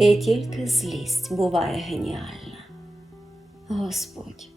і тільки злість буває геніальна. Господь,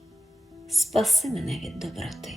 спаси мене від доброти.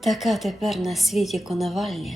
Така тепер на світі коновальня,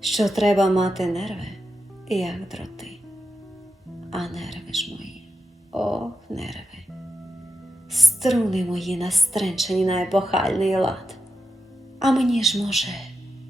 що треба мати нерви, як дроти. А нерви ж мої, ох, нерви, струни мої настренчені на епохальний лад. А мені ж, може,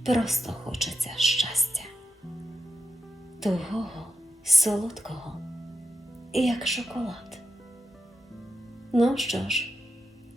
просто хочеться щастя, тугого, солодкого, як шоколад. Ну що ж,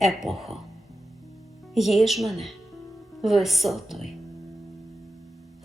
епохо, їж мене, висотуй.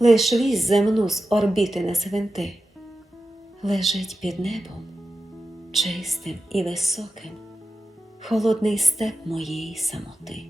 Лиш вісь земну з орбіти не свинти, лежить під небом, чистим і високим, холодний степ моєї самоти.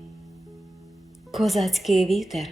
Козацький вітер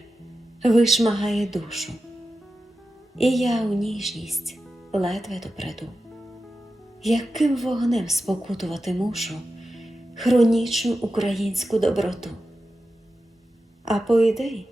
вишмагає душу, і я у ніжність ледве допреду. Яким вогнем спокутувати мушу хронічну українську доброту? А по ідеї,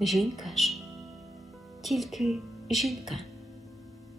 жінка ж, тільки жінка,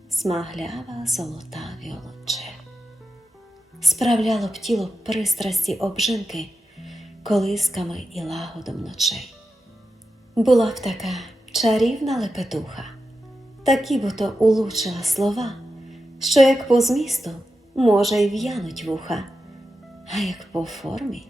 смаглява золота віолончель. Справляло б тіло пристрасті обжинки колисками і лагодом ночей. Була б така чарівна лепетуха, такі бо то улучила слова, що як по змісту може й в'януть вуха, а як по формі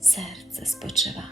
серце спочива.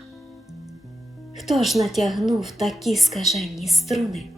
Хто ж натягнув такі скаженні струни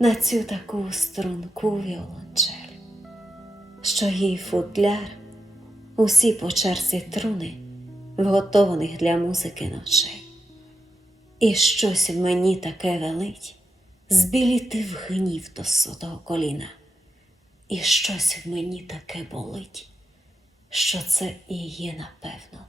на цю таку струнку віолончель, що їй футляр усі по черзі труни, вготованих для музики ночей. І щось в мені таке велить, збіліти в гнів до сотого коліна, і щось в мені таке болить, що це і є, напевно,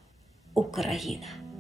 Україна.